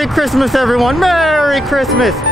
Merry Christmas, everyone. Merry Christmas.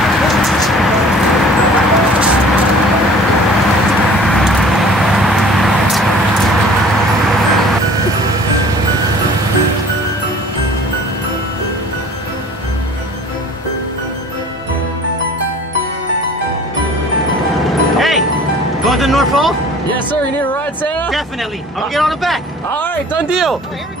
Going to North Pole? Yes, sir. You need a ride, Santa? Definitely. I'll get on the back. All right, done deal. here we go.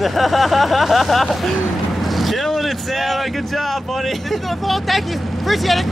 Killing it, Santa. Good job, buddy. This is North Pole. Thank you. Appreciate it.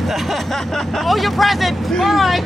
oh, your present. Bye.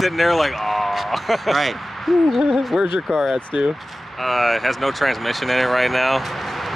Sitting there like, oh. Right. Where's your car at, Stu? Uh, it has no transmission in it right now.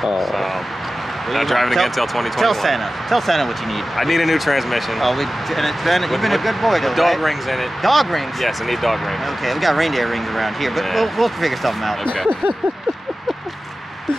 Oh. So, not driving again until 2021. Tell Santa. Tell Santa what you need. I need a new transmission. Oh, we, and it's been, you've been a good boy, though, Dog right? rings in it. Dog rings? Yes, I need dog rings. Okay, we got reindeer rings around here, but Yeah. we'll, we'll figure something out. Okay.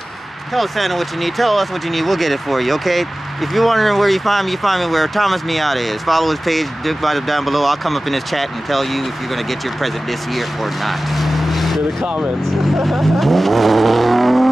Tell Santa what you need. Tell us what you need. We'll get it for you, okay? If you're wondering where you find me, you find me where Thomas Miata is. Follow his page Duke Vital down below. I'll come up in his chat and tell you if you're going to get your present this year or not. To the comments.